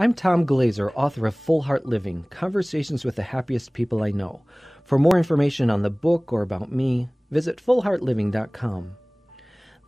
I'm Tom Glaser, author of Full Heart Living Conversations with the Happiest People I Know. For more information on the book or about me, visit fullheartliving.com.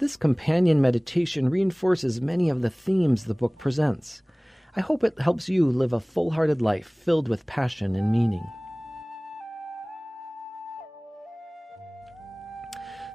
This companion meditation reinforces many of the themes the book presents. I hope it helps you live a full hearted life filled with passion and meaning.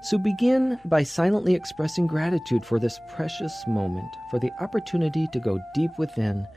So begin by silently expressing gratitude for this precious moment, for the opportunity to go deep within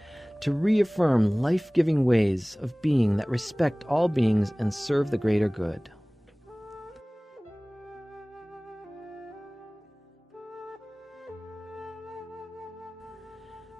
to reaffirm life giving ways of being that respect all beings and serve the greater good.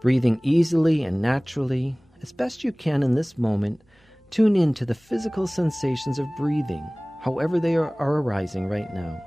Breathing easily and naturally, as best you can in this moment, tune in to the physical sensations of breathing, however they are, are arising right now.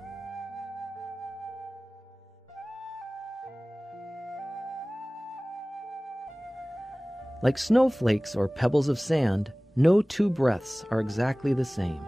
Like snowflakes or pebbles of sand, no two breaths are exactly the same.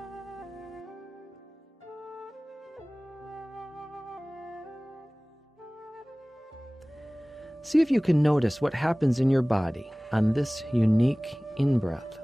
See if you can notice what happens in your body on this unique in breath.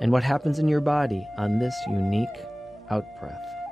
And what happens in your body on this unique out breath.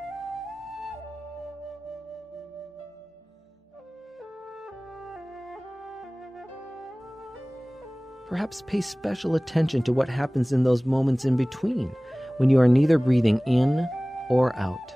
Perhaps pay special attention to what happens in those moments in between when you are neither breathing in or out.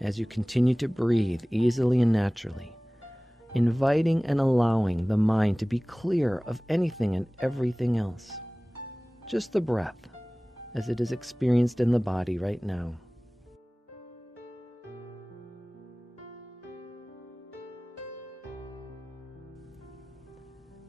As you continue to breathe easily and naturally, inviting and allowing the mind to be clear of anything and everything else. Just the breath as it is experienced in the body right now.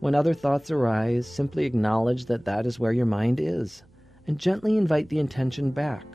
When other thoughts arise, simply acknowledge that that is where your mind is, and gently invite the intention back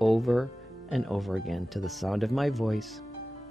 over and over again to the sound of my voice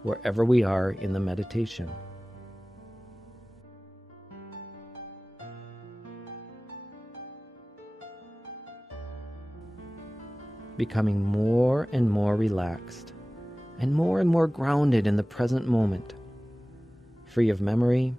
wherever we are in the meditation. Becoming more and more relaxed and more and more grounded in the present moment, free of memory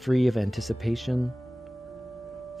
free of anticipation,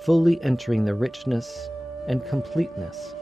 fully entering the richness and completeness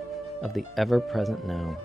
of the ever present now.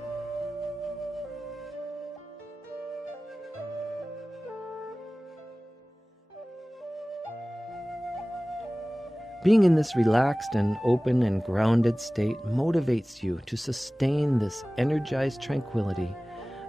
Being in this relaxed and open and grounded state motivates you to sustain this energized tranquility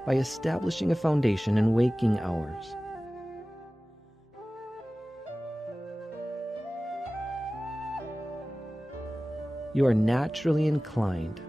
by establishing a foundation in waking hours. You are naturally inclined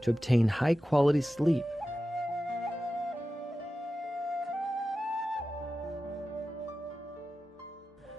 to obtain high quality sleep.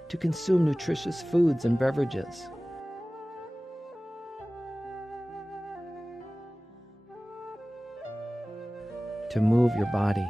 To consume nutritious foods and beverages. To move your body.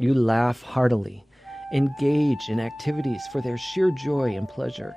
You laugh heartily, engage in activities for their sheer joy and pleasure.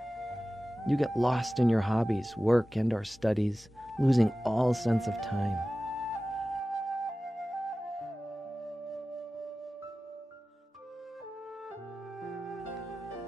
You get lost in your hobbies, work, and our studies, losing all sense of time.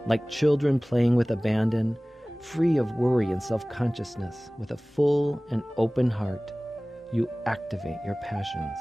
Like children playing with abandon, free of worry and self consciousness, with a full and open heart, you activate your passions.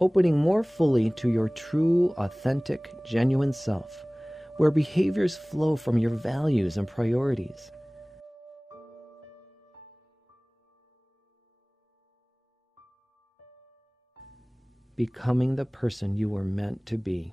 Opening more fully to your true, authentic, genuine self, where behaviors flow from your values and priorities. Becoming the person you were meant to be.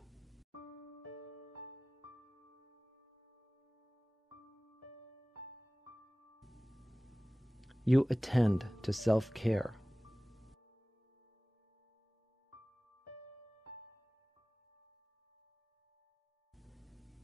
You attend to self care.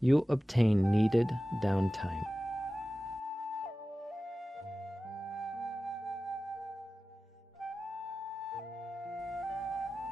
You obtain needed downtime.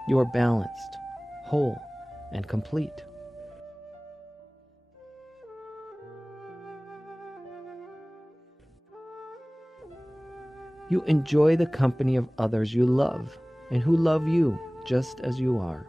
You are balanced, whole, and complete. You enjoy the company of others you love and who love you just as you are.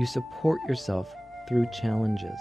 You support yourself through challenges.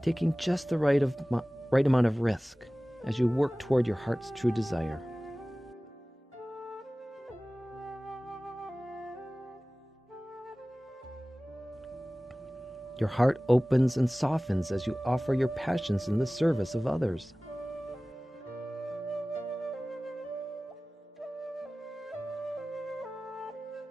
Taking just the right, of, right amount of risk as you work toward your heart's true desire. Your heart opens and softens as you offer your passions in the service of others.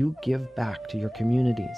You give back to your communities,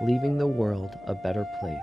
leaving the world a better place.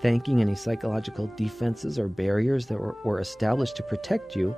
Thanking any psychological defenses or barriers that were, were established to protect you,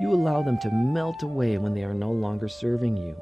you allow them to melt away when they are no longer serving you.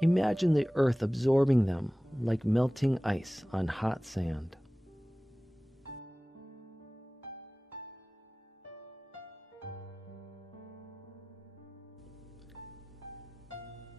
Imagine the earth absorbing them like melting ice on hot sand.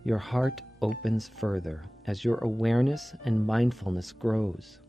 Your heart opens further as your awareness and mindfulness grows.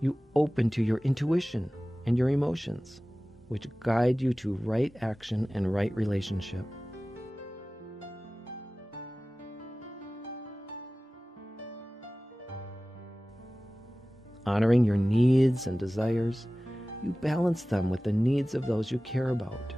You open to your intuition and your emotions, which guide you to right action and right relationship. Honoring your needs and desires, you balance them with the needs of those you care about.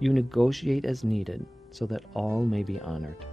You negotiate as needed so that all may be honored.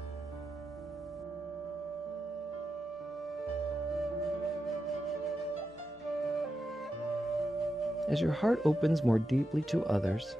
As your heart opens more deeply to others,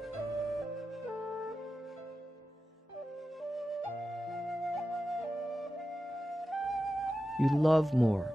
you love more.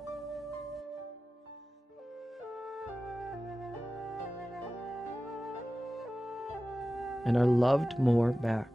And are loved more back.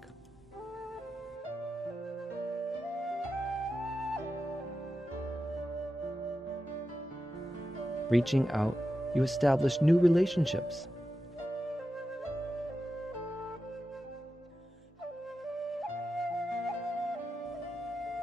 Reaching out, you establish new relationships.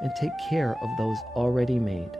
And take care of those already made.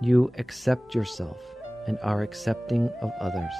You accept yourself and are accepting of others.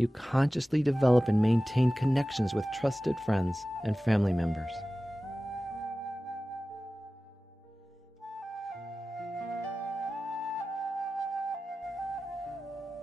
you consciously develop and maintain connections with trusted friends and family members.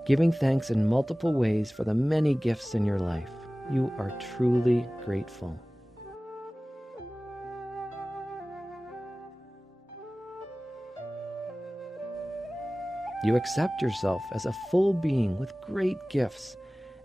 Giving thanks in multiple ways for the many gifts in your life, you are truly grateful. You accept yourself as a full being with great gifts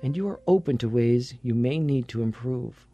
and you are open to ways you may need to improve.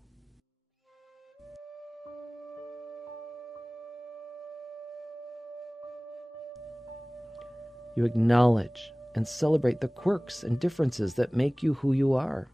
You acknowledge and celebrate the quirks and differences that make you who you are.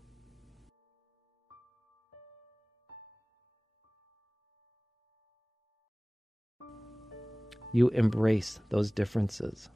You embrace those differences.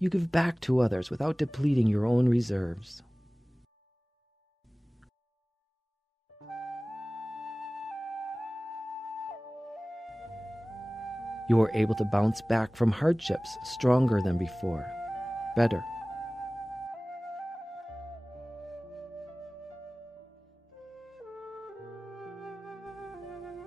you give back to others without depleting your own reserves. You are able to bounce back from hardships stronger than before, better.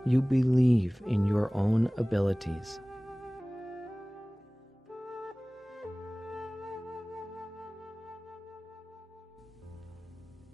you believe in your own abilities.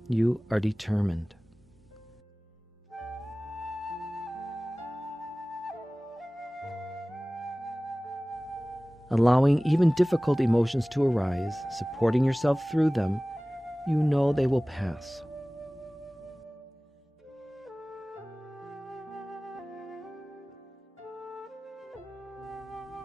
You are determined. Allowing even difficult emotions to arise, supporting yourself through them, you know they will pass.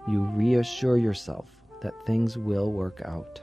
You reassure yourself that things will work out.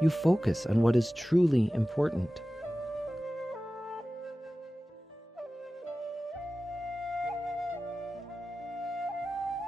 You focus on what is truly important.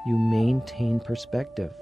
You maintain perspective.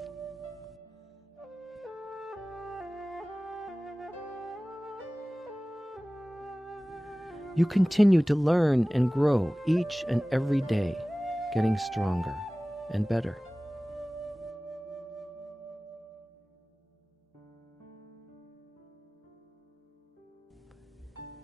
You continue to learn and grow each and every day, getting stronger and better.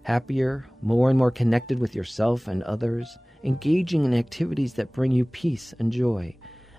Happier, more and more connected with yourself and others, engaging in activities that bring you peace and joy,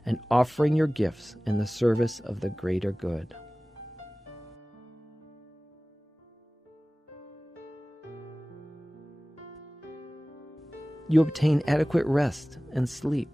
and offering your gifts in the service of the greater good. You obtain adequate rest and sleep,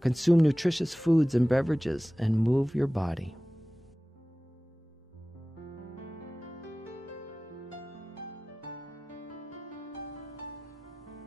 consume nutritious foods and beverages, and move your body.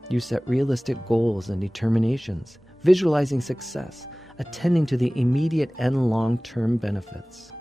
You set realistic goals and determinations, visualizing success, attending to the immediate and long term benefits.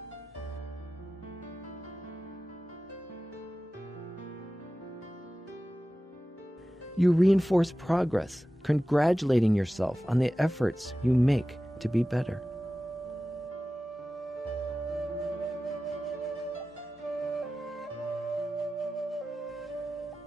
You reinforce progress, congratulating yourself on the efforts you make to be better.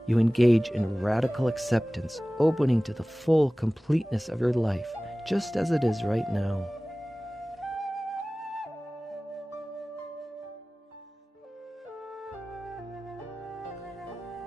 You engage in radical acceptance, opening to the full completeness of your life, just as it is right now.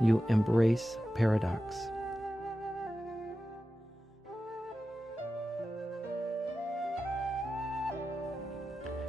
You embrace paradox.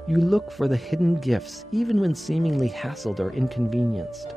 You look for the hidden gifts even when seemingly hassled or inconvenienced.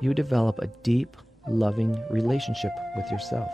You develop a deep, loving relationship with yourself.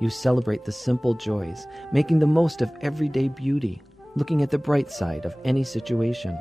You celebrate the simple joys, making the most of everyday beauty, looking at the bright side of any situation.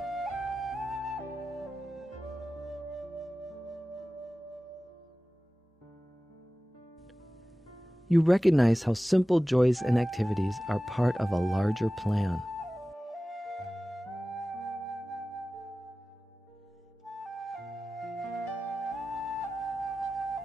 you recognize how simple joys and activities are part of a larger plan.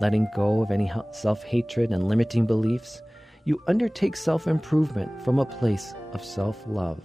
Letting go of any self hatred and limiting beliefs, you undertake self improvement from a place of self love.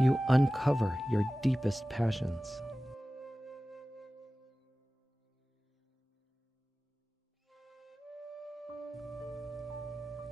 You uncover your deepest passions.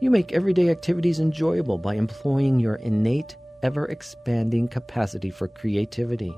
You make everyday activities enjoyable by employing your innate, ever expanding capacity for creativity.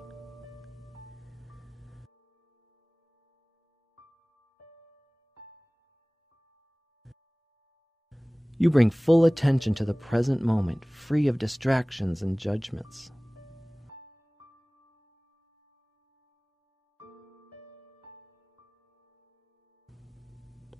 You bring full attention to the present moment, free of distractions and judgments.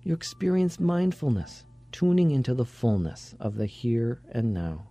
You experience mindfulness, tuning into the fullness of the here and now.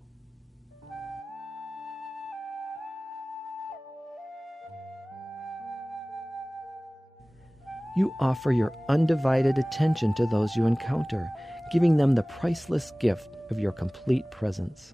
You offer your undivided attention to those you encounter, giving them the priceless gift of your complete presence.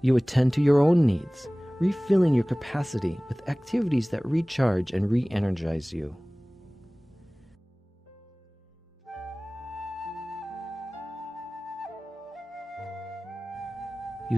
You attend to your own needs, refilling your capacity with activities that recharge and re energize you.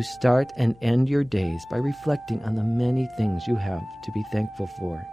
You start and end your days by reflecting on the many things you have to be thankful for.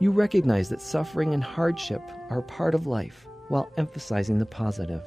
You recognize that suffering and hardship are part of life while emphasizing the positive.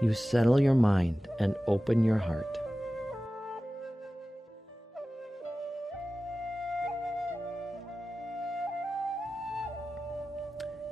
You settle your mind and open your heart.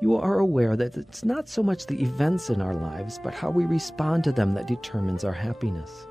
You are aware that it's not so much the events in our lives, but how we respond to them that determines our happiness.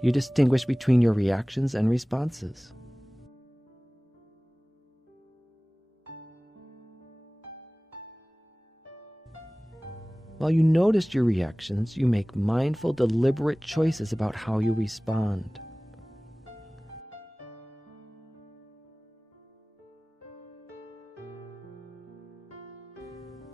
You distinguish between your reactions and responses. While you notice your reactions, you make mindful, deliberate choices about how you respond.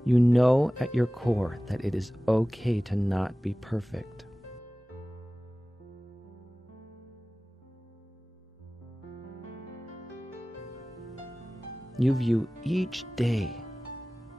You know at your core that it is okay to not be perfect. You view each day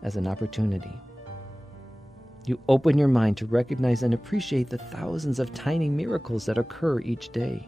as an opportunity. You open your mind to recognize and appreciate the thousands of tiny miracles that occur each day.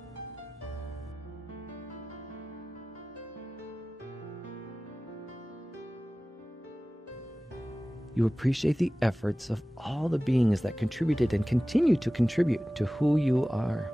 You appreciate the efforts of all the beings that contributed and continue to contribute to who you are.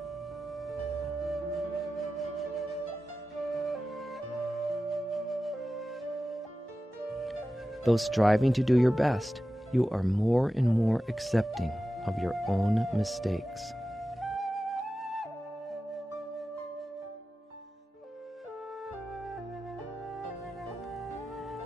Though striving to do your best, you are more and more accepting of your own mistakes.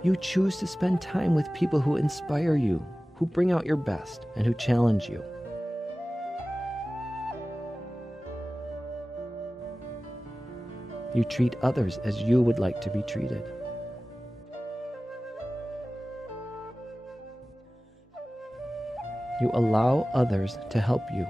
You choose to spend time with people who inspire you, who bring out your best, and who challenge you. You treat others as you would like to be treated. You allow others to help you.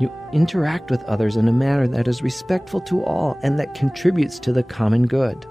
You interact with others in a manner that is respectful to all and that contributes to the common good.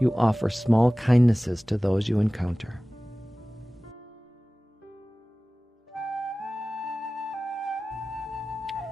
You offer small kindnesses to those you encounter.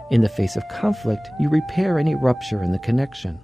In the face of conflict, you repair any rupture in the connection.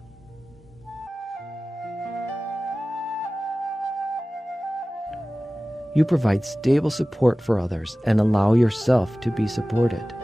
You provide stable support for others and allow yourself to be supported.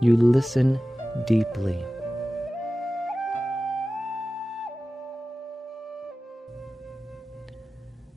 You listen deeply.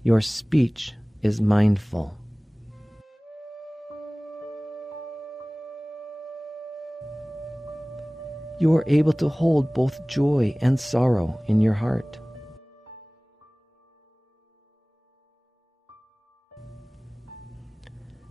Your speech is mindful. You are able to hold both joy and sorrow in your heart.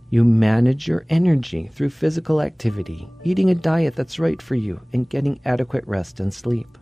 You manage your energy through physical activity, eating a diet that's right for you, and getting adequate rest and sleep.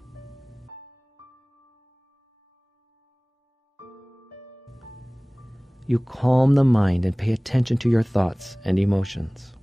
You calm the mind and pay attention to your thoughts and emotions.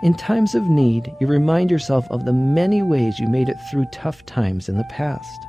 In times of need, you remind yourself of the many ways you made it through tough times in the past.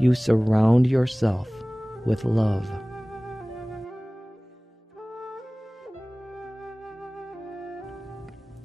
You surround yourself with love.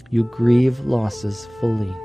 You grieve losses fully.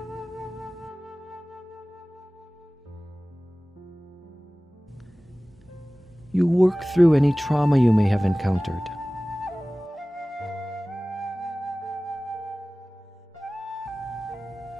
You work through any trauma you may have encountered.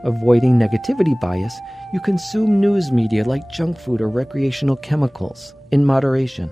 Avoiding negativity bias, you consume news media like junk food or recreational chemicals in moderation.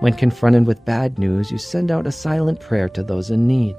When confronted with bad news, you send out a silent prayer to those in need.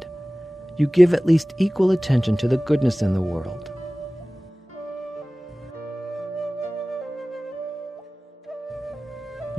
You give at least equal attention to the goodness in the world.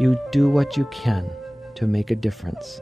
You do what you can to make a difference.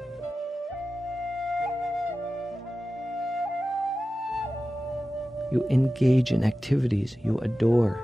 You engage in activities you adore.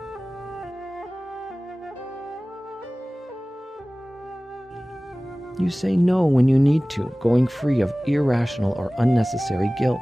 You say no when you need to, going free of irrational or unnecessary guilt.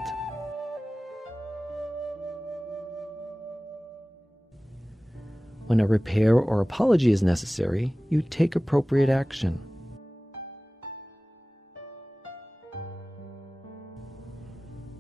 When a repair or apology is necessary, you take appropriate action.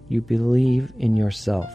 You believe in yourself.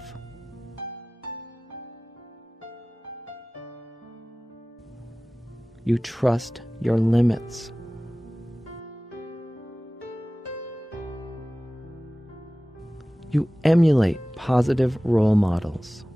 You trust your limits. You emulate positive role models.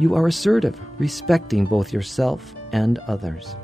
You are assertive, respecting both yourself and others.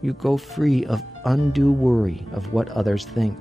You go free of undue worry of what others think.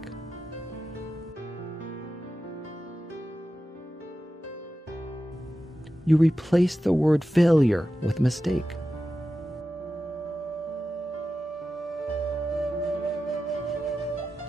You replace the word failure with mistake.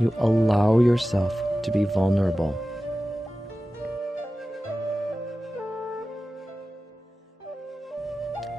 You allow yourself to be vulnerable.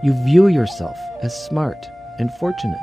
You view yourself as smart and fortunate.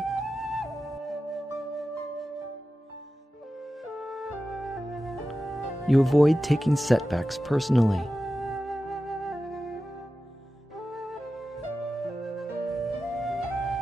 You avoid taking setbacks personally.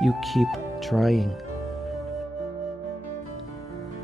You keep trying.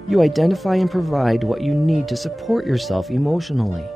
You identify and provide what you need to support yourself emotionally.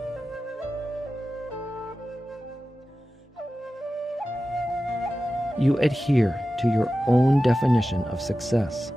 You adhere to your own definition of success.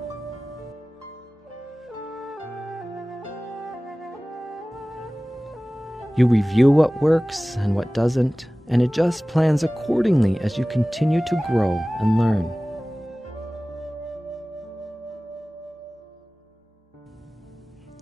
You review what works and what doesn't, and adjust plans accordingly as you continue to grow and learn.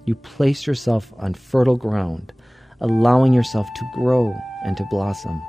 You place yourself on fertile ground, allowing yourself to grow and to blossom.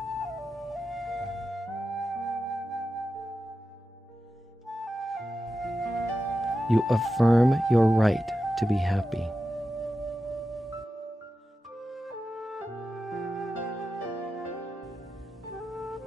You affirm your right to be happy.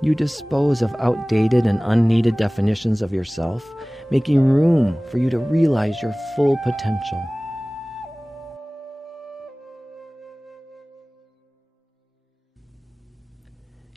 You dispose of outdated and unneeded definitions of yourself, making room for you to realize your full potential.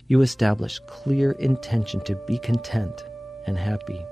You establish clear intention to be content and happy.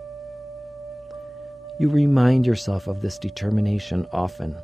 You remind yourself of this determination often.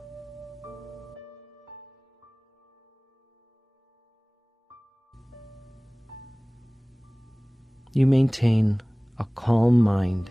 You maintain a calm mind,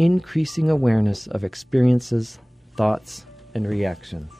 increasing awareness of experiences, thoughts, and reactions.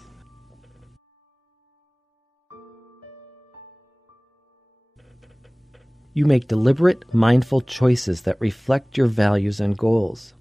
You make deliberate, mindful choices that reflect your values and goals.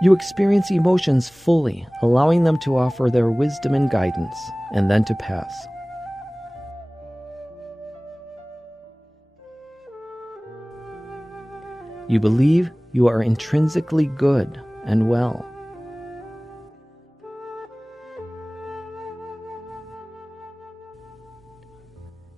You experience emotions fully, allowing them to offer their wisdom and guidance, and then to pass. You believe you are intrinsically good and well.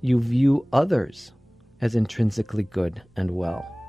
You view others as intrinsically good and well.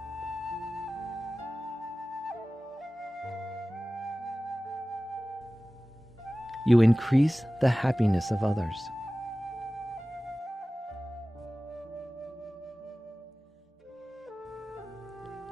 You increase the happiness of others.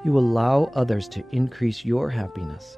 You allow others to increase your happiness.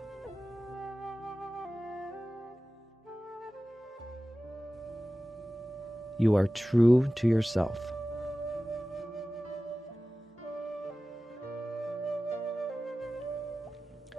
You are true to yourself.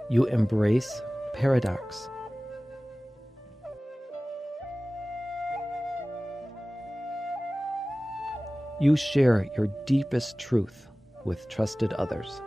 You embrace paradox. You share your deepest truth with trusted others.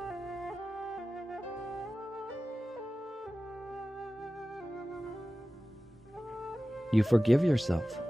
You forgive yourself.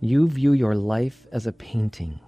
You view your life as a painting.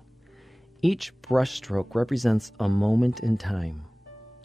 Each brushstroke represents a moment in time.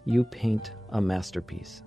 You paint a masterpiece.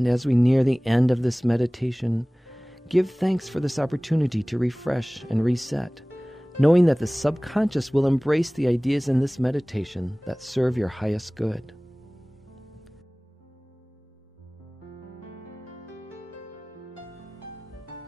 And as we near the end of this meditation, give thanks for this opportunity to refresh and reset, knowing that the subconscious will embrace the ideas in this meditation that serve your highest good.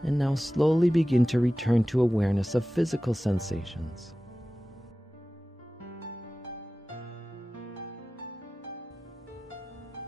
And now slowly begin to return to awareness of physical sensations.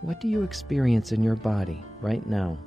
What do you experience in your body right now?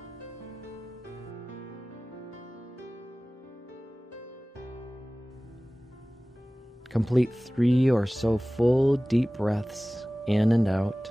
Complete three or so full deep breaths in and out.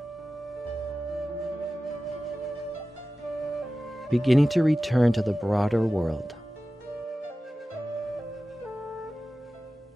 Beginning to return to the broader world.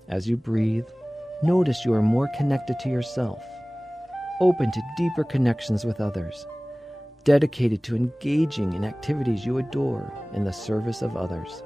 As you breathe, notice you are more connected to yourself open to deeper connections with others, dedicated to engaging in activities you adore in the service of others.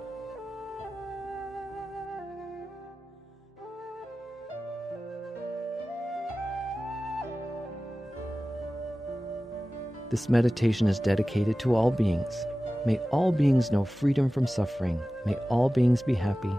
This meditation is dedicated to all beings. May all beings know freedom from suffering. May all beings be happy.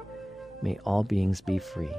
May all beings be free.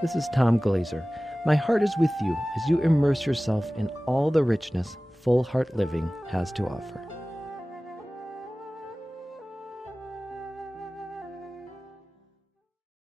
This is Tom Glaser my heart is with you as you immerse yourself in all the richness full heart living has to offer.